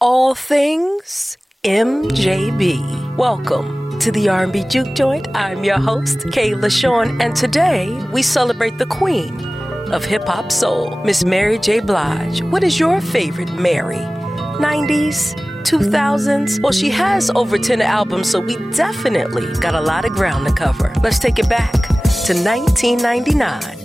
all things MJB. Welcome to the R&B Juke Joint. I'm your host, K'La Shawn, and today we celebrate the queen of hip hop soul, Miss Mary J. Blige. What is your favorite Mary? 90s? 2000s? Well, she has over 10 albums, so we definitely got a lot of ground to cover. Let's take it back to 1999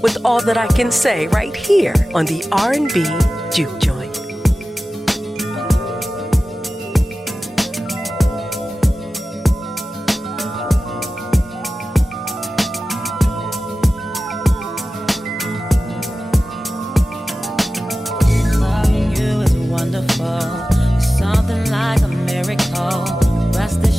with all that I can say right here on the R&B Juke Joint.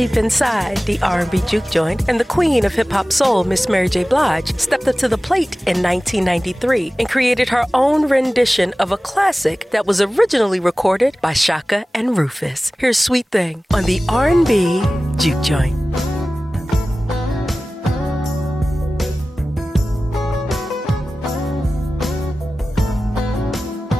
Deep inside, the R&B juke joint and the queen of hip hop soul, Miss Mary J. Blige, stepped up to the plate in 1993 and created her own rendition of a classic that was originally recorded by Chaka and Rufus. Here's Sweet Thing on the R&B juke joint.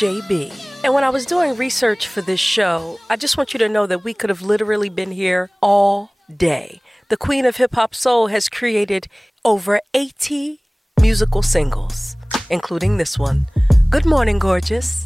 JB. And when I was doing research for this show, I just want you to know that we could have literally been here all day. The Queen of Hip Hop Soul has created over 80 musical singles, including this one. Good morning, gorgeous.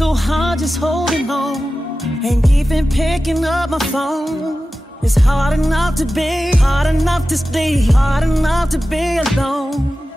So hard just holding on, ain't even picking up my phone. It's hard enough to be, hard enough to stay, hard enough to be alone.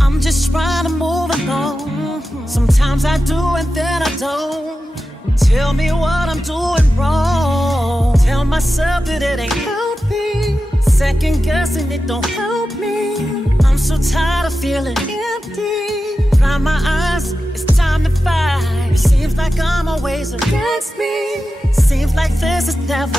I'm just trying to move along. Sometimes I do and then I don't. Tell me what I'm doing wrong. Tell myself that it ain't helping. Second guessing it don't help me. I'm so tired of feeling empty. Dry my eyes, it's time to fight. It seems like I'm always against me. Seems like this is never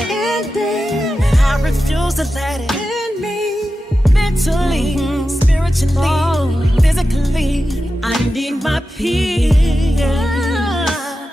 ending. And I refuse to let it end me. Mentally, mm-hmm. spiritually, oh. physically, I need my peace.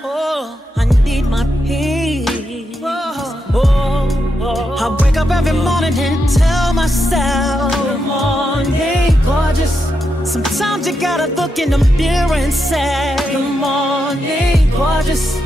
Oh, I need my peace. Oh, oh. I wake up every morning and tell myself, Good morning, gorgeous. Sometimes you gotta look in the mirror and say, Good morning, gorgeous.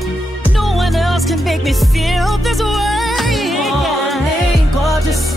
No one else can make me feel this way. Good morning, gorgeous.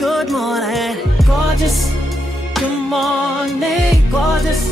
Good morning, gorgeous. Good morning, gorgeous.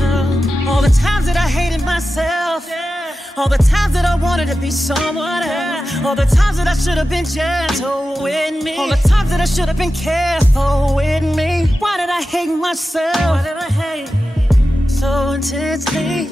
Uh, all the times that I hated myself. All the times that I wanted to be someone else. All the times that I should have been gentle with me. All the times that I should have been careful with me. Why did I hate myself? Why did I hate so intensely?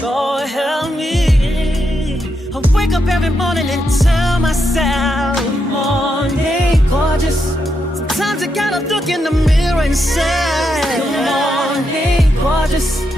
Lord help me. I wake up every morning and tell myself, Good morning, gorgeous. Sometimes I gotta look in the mirror and say, Good morning, gorgeous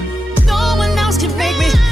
can make me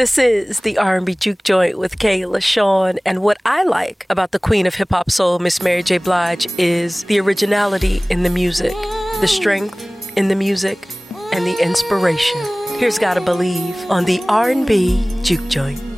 This is the R&B Juke Joint with K'La Shawn. And what I like about the queen of hip hop soul, Miss Mary J. Blige, is the originality in the music, the strength in the music, and the inspiration. Here's Gotta Believe on the R&B Juke Joint.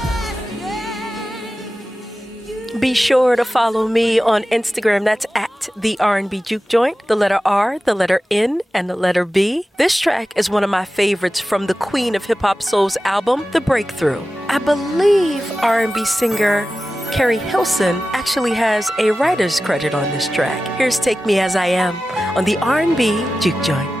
Follow me on Instagram. That's at the R&B Juke Joint. The letter R, the letter N, and the letter B. This track is one of my favorites from the Queen of Hip Hop Soul's album, The Breakthrough. I believe R&B singer Keri Hilson actually has a writer's credit on this track. Here's Take Me As I Am on the R&B Juke Joint.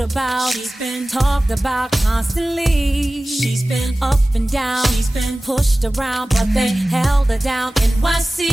About. She's been talked about constantly. She's been up and down. She's been pushed around, but they held her down. NYC.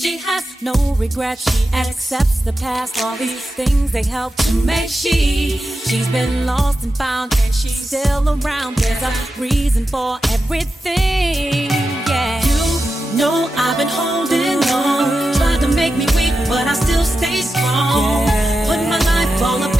She has no regrets. She accepts the past. All these things they help to make she. She's been lost and found, and she's still around. There's a reason for everything. Yeah. You know I've been holding on. Tried to make me weak, but I still stay strong. Put my life all up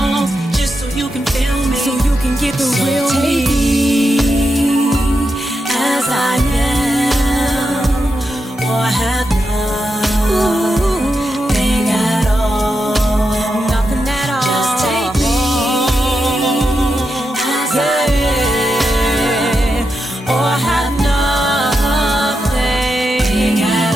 songs, just so you can feel me. So you can get the real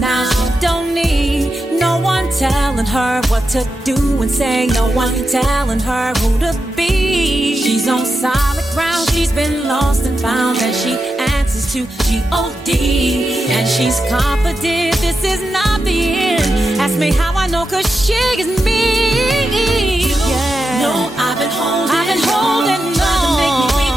now. She don't need no one telling her what to do and say. No one telling her who to be. She's on solid ground. She's been lost and found, and she answers to G-O-D. And she's confident this is not the end. Ask me how I know, cause she is me. Yeah. No, I've been holding I've been holding on. Trying to make me weak,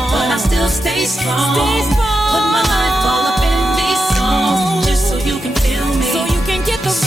but I still stay strong. Stay strong. Put my life all up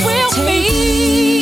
can get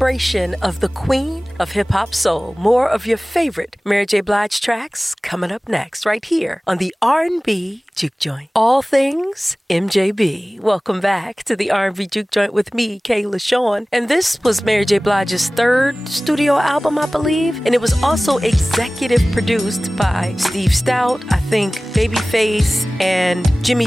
celebration of the Queen of Hip Hop Soul. More of your favorite Mary J. Blige tracks coming up next, right here on the R&B Juke Joint. All things MJB. Welcome back to the R&B Juke Joint with me, K'La Shawn. And this was Mary J. Blige's third studio album, I believe. And it was also executive produced by Steve Stoute. I think Babyface and Jimmy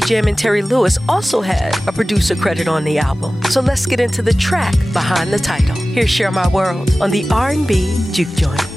Jam and Terry Lewis also had a producer credit on the album. So let's get into the track behind the title. Here's Share My World on the R&B Juke Joint.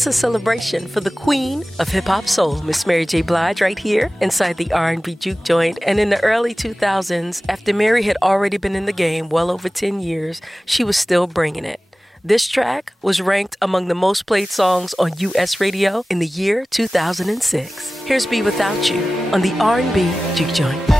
It's a celebration for the queen of hip hop soul, Miss Mary J. Blige, right here inside the R&B juke joint. And in the early 2000s, after Mary had already been in the game well over 10 years, she was still bringing it. This track was ranked among the most played songs on US radio in the year 2006. Here's Be Without You on the R&B juke joint.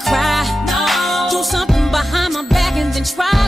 cry. No. Do something behind my back and then try.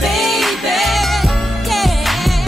Baby. Yeah.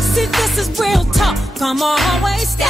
See, this is real talk. Always stay.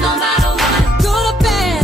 No matter what, good or bad,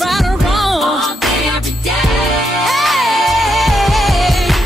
right or wrong, all day, every day.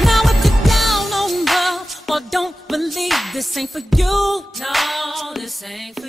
Now if you're down on love or don't believe this ain't for you, no, this ain't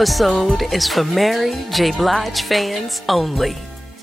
episode is for Mary J. Blige fans only.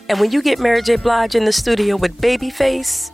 And when you get Mary J. Blige in the studio with Babyface,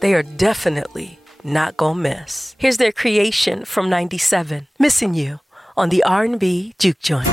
they are definitely not gonna miss. Here's their creation from 97, Missing You, on the R&B Juke Joint.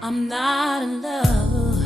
I'm not in love.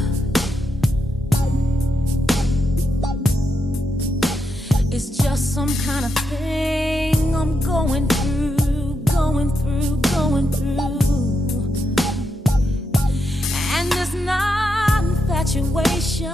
It's just some kind of thing I'm going through, going through, going through. Infatuation.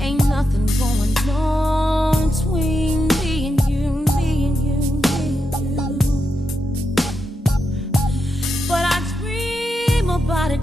Ain't nothing going on between me and you, me and you, me and you. But I dream about it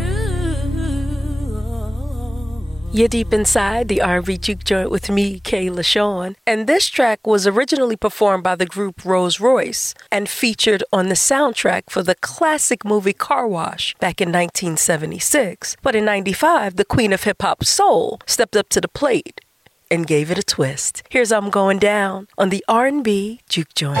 You're deep inside the R&B juke joint with me, K'La Shawn, and this track was originally performed by the group Rose Royce and featured on the soundtrack for the classic movie Car Wash back in 1976. But in 95, the queen of hip hop soul stepped up to the plate and gave it a twist. Here's I'm Going Down on the R&B juke joint.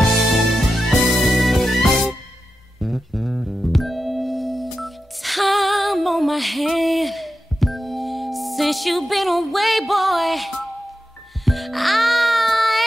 Time on my hand since you've been away, boy, I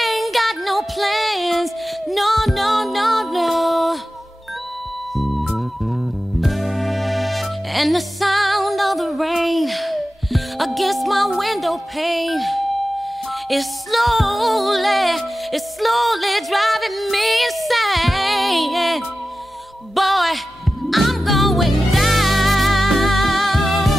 ain't got no plans. No, no, no, no. And the sound of the rain against my window pane is slowly,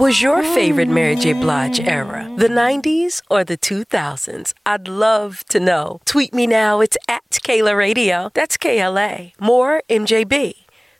was your favorite Mary J. Blige era? The 90s or the 2000s? I'd love to know. Tweet me now. It's at Kayla Radio. That's KLA. More MJB.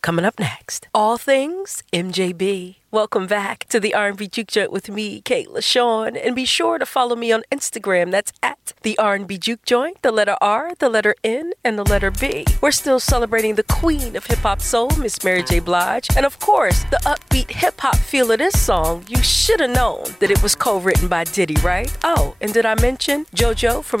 Coming up next, all things MJB. Welcome back to the R&B Juke Joint with me, K'La Shawn, and be sure to follow me on Instagram. That's at the R&B Juke Joint, the letter R, the letter N, and the letter B. We're still celebrating the queen of hip hop soul, Miss Mary J. Blige, and of course, the upbeat hip hop feel of this song. You should have known that it was co-written by Diddy, right? Oh, and did I mention JoJo from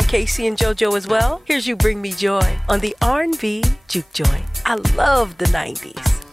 K-Ci and JoJo as well? Here's you bring me joy on the R&B Juke Joint. I love the 90s.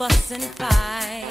And fight.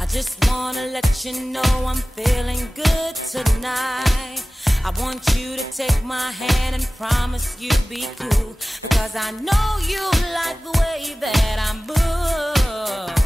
I just wanna let you know I'm feeling good tonight. I want you to take my hand and promise you'll be cool. Because I know you like the way that I'm moved.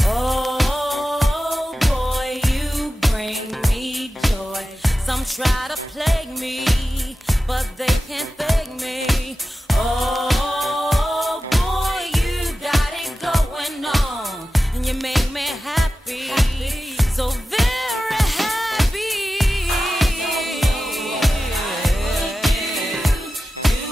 Oh boy, you bring me joy. Some try to plague me, but they can't fake me. Oh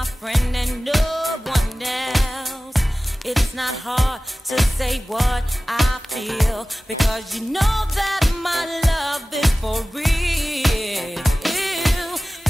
my friend, and no one else. It's not hard to say what I feel because you know that my love is for real.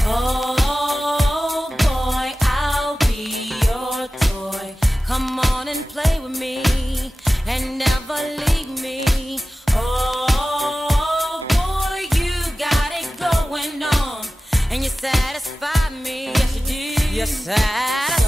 Oh boy, I'll be your toy. Come on and play with me and never leave me. Oh boy, you got it going on, and you satisfy me. Yes, you do.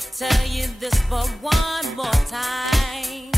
To tell you this but one more time.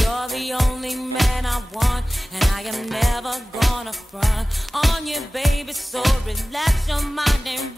You're the only man I want, and I am never gonna front on you, baby. So relax your mind and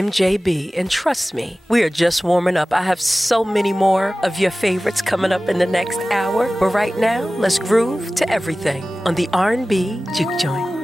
MJB, and trust me, we are just warming up. I have so many more of your favorites coming up in the next hour. But right now, let's groove to everything on the R&B Juke Joint.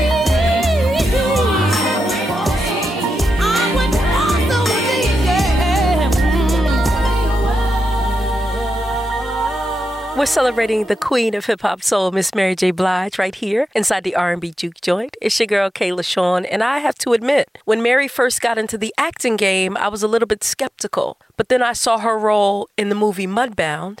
Celebrating the queen of hip hop soul, Miss Mary J. Blige, right here inside the R&B Juke Joint. It's your girl K'La Shawn, and I have to admit, when Mary first got into the acting game, I was a little bit skeptical. But then I saw her role in the movie Mudbound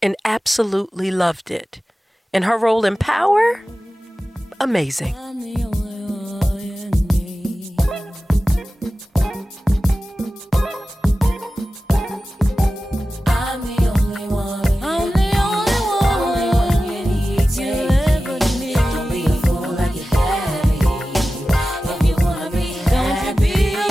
and absolutely loved it. And her role in Power, amazing.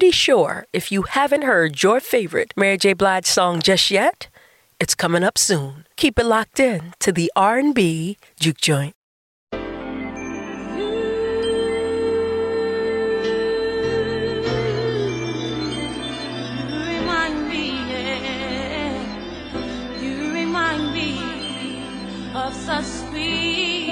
Pretty sure if you haven't heard your favorite Mary J. Blige song just yet, it's coming up soon. Keep it locked in to the R&B Juke Joint.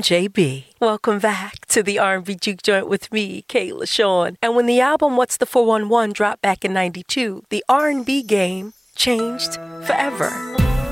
MJB. Welcome back to the R&B Juke Joint with me, K'La Shawn. And when the album What's the 411 dropped back in 92, the R&B game changed forever.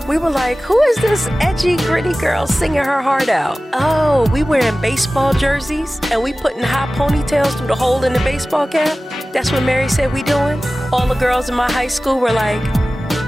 We were like, who is this edgy, gritty girl singing her heart out? Oh, we wearing baseball jerseys and we putting high ponytails through the hole in the baseball cap? That's what Mary said we doing? All the girls in my high school were like,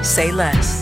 say less.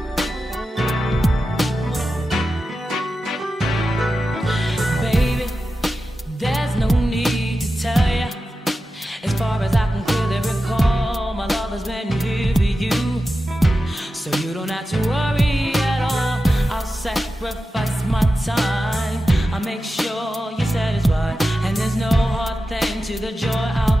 to worry at all. I'll sacrifice my time. I'll make sure you're satisfied. And there's no hard thing to the joy I'll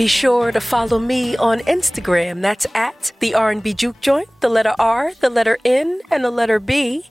Be sure to follow me on Instagram. That's at the R&B Juke Joint, the letter R, the letter N, and the letter B.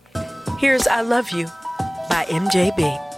Here's I Love You by MJB.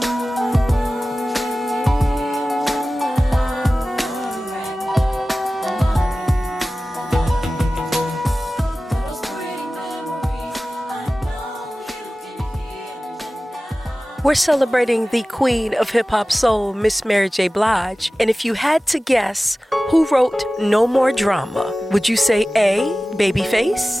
We're celebrating the queen of hip hop soul, Miss Mary J. Blige. And if you had to guess who wrote No More Drama, would you say A, Babyface,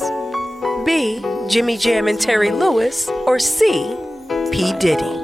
B, Jimmy Jam and Terry Lewis, or C, P. Diddy?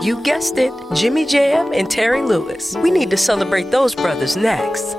You guessed it, Jimmy Jam and Terry Lewis. We need to celebrate those brothers next.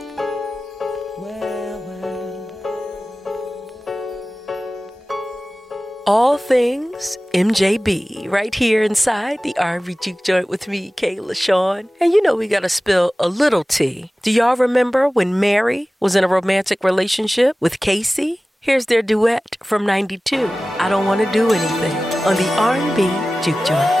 MJB right here inside the R&B Juke joint with me, K'La Shawn. And you know we gotta spill a little tea. Do y'all remember when Mary was in a romantic relationship with K-Ci? Here's their duet from 92, I Don't Wanna Do Anything, on the R&B Juke joint.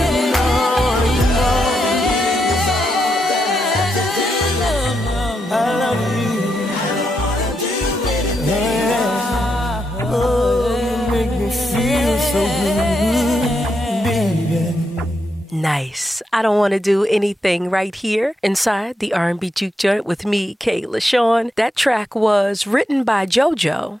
want to do anything right here inside the R&B Juke Joint with me, K'La Shawn. That track was written by JoJo,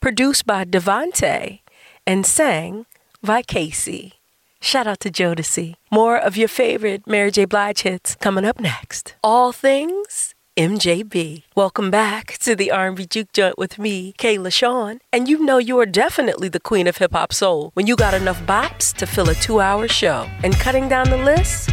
produced by DeVante, and sang by K-Ci. Shout out to Jodeci. More of your favorite Mary J. Blige hits coming up next. All things MJB. Welcome back to the R&B Juke Joint with me, K'La Shawn. And you know you are definitely the queen of hip hop soul when you got enough bops to fill a two-hour show. And cutting down the list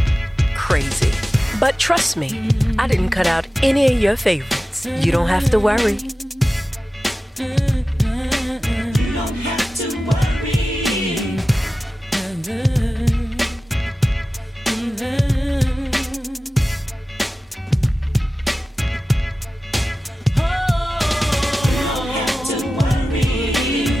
crazy. But trust me, I didn't cut out any of your favorites. You don't have to worry.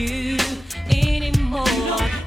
you anymore.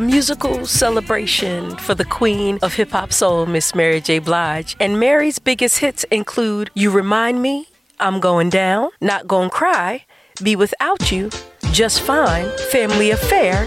a musical celebration for the queen of hip hop soul, Miss Mary J. Blige. And Mary's biggest hits include You Remind Me, I'm Going Down, Not Gonna Cry, Be Without You, Just Fine, Family Affair,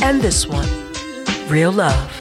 and this one, Real Love.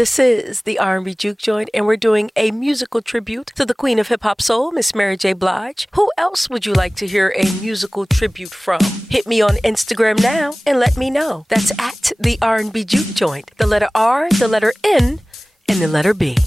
This is the R&B Juke Joint, and we're doing a musical tribute to the queen of hip hop soul, Miss Mary J. Blige. Who else would you like to hear a musical tribute from? Hit me on Instagram now and let me know. That's at the R&B Juke Joint. The letter R, the letter N, and the letter B.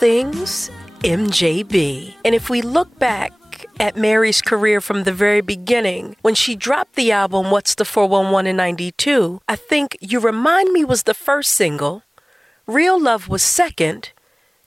things MJB. And if we look back at Mary's career from the very beginning, when she dropped the album What's the 411 in 92, I think You Remind Me was the first single, Real Love was second,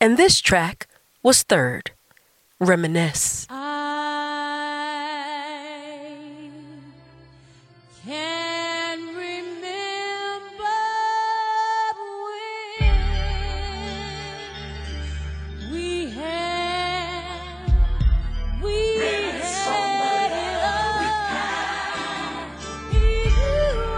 and this track was third. Reminisce. I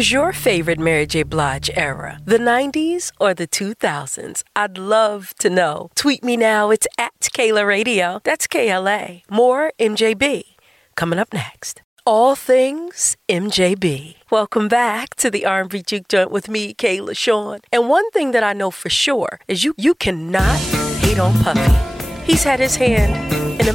was your favorite Mary J. Blige era? The 90s or the 2000s? I'd love to know. Tweet me now. It's at K'La Radio. That's KLA. More MJB coming up next. All things MJB. Welcome back to the R&B Juke Joint with me, K'La Shawn. And one thing that I know for sure is you you cannot hate on Puffy. He's had his hand in a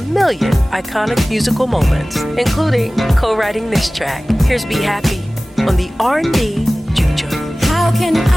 million iconic musical moments, including co-writing this track. Here's Be Happy on the R&B Juju. How can I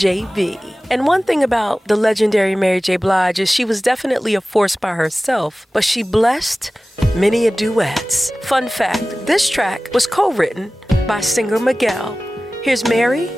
JB. And one thing about the legendary Mary J. Blige is she was definitely a force by herself, but she blessed many a duets. Fun fact this track was co written by singer Miguel. Here's Mary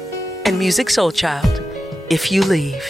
and Musiq Soulchild, If You Leave.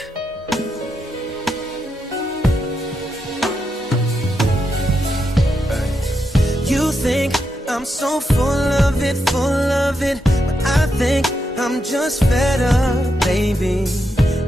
You think I'm so full of it, full of it, but I think I'm just fed up, baby.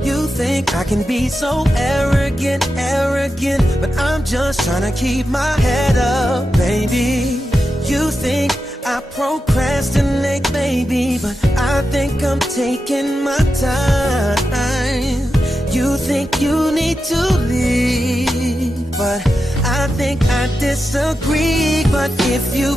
You think I can be so arrogant, arrogant, but I'm just trying to keep my head up, baby. You think I procrastinate, baby, but I think I'm taking my time. You think you need to leave, but I think I disagree. But if you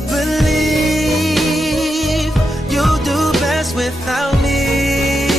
believe, do without me,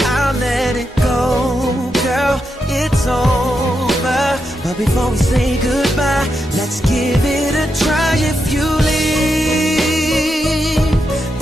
I'll let it go, girl. It's over. But before we say goodbye, let's give it a try. If you leave,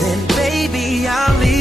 then baby, I'll leave.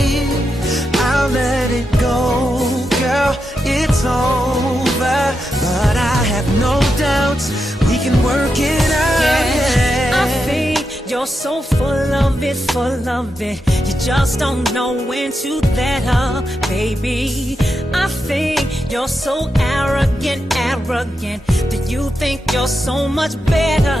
I'll let it go, girl. It's over. But I have no doubts we can work it out. Yeah. I think you're so full of it, full of it. You just don't know when to let up, baby. I think you're so arrogant, arrogant that you think you're so much better,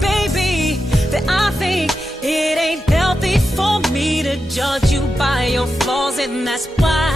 baby. That I think it ain't healthy for me to judge you by your flaws, and that's why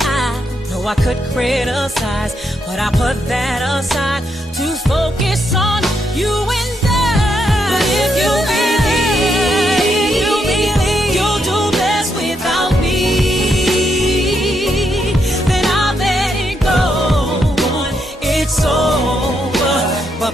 I know I could criticize, but I put that aside to focus on you and I. But if you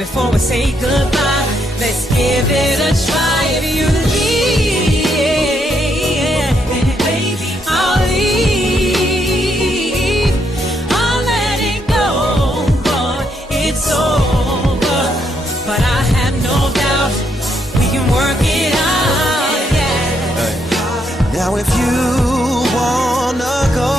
before we say goodbye, let's give it a try. If you leave,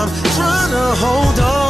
I'm trying to hold on,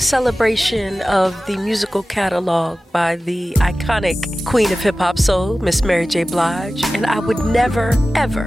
A celebration of the musical catalog by the iconic queen of hip hop soul, Miss Mary J. Blige. And I would never, ever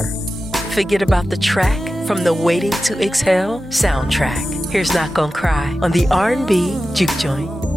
forget about the track from the Waiting to Exhale soundtrack. Here's Not Gonna Cry on the R&B Juke Joint.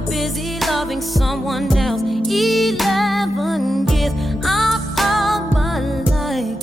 Busy loving someone else. Eleven years out of my life.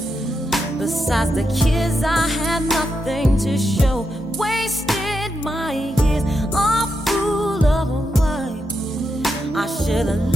Besides the kids, I had nothing to show. Wasted my years, a fool of a wife. I should have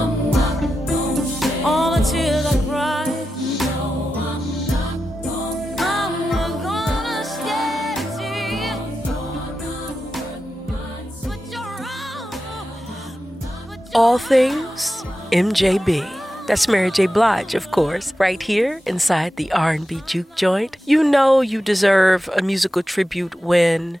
MJB. That's Mary J. Blige, of course, right here inside the R&B Juke Joint. You know you deserve a musical tribute when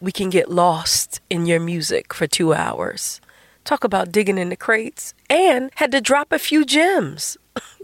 we can get lost in your music for two hours. Talk about digging in the crates and had to drop a few gems.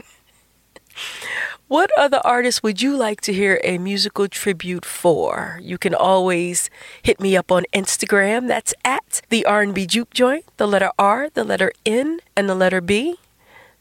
What other artists would you like to hear a musical tribute for? You can always hit me up on Instagram. That's at the R&B Juke Joint, the letter R, the letter N, and the letter B.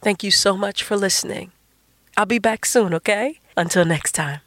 Thank you so much for listening. I'll be back soon, okay? Until next time.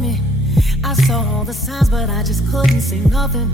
Me. I saw all the signs, but I just couldn't see nothing.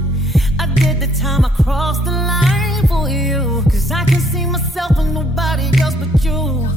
I did the time I crossed the line for you. Cause I can see myself in nobody else but you.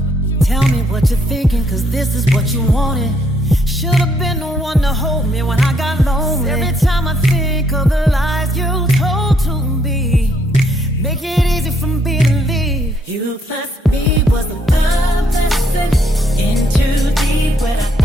Tell me what you're thinking, cause this is what you wanted. Should've been the one to hold me when I got lonely. Every time I think of the lies you told to me, make it easy for me to leave. You plus me was the love into where I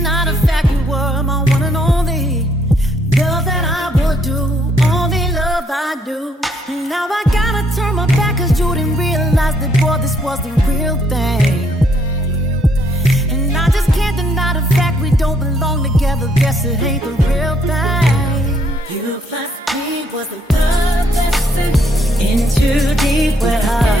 Guess it ain't the real thing. You plus me was the love lesson in too deep where I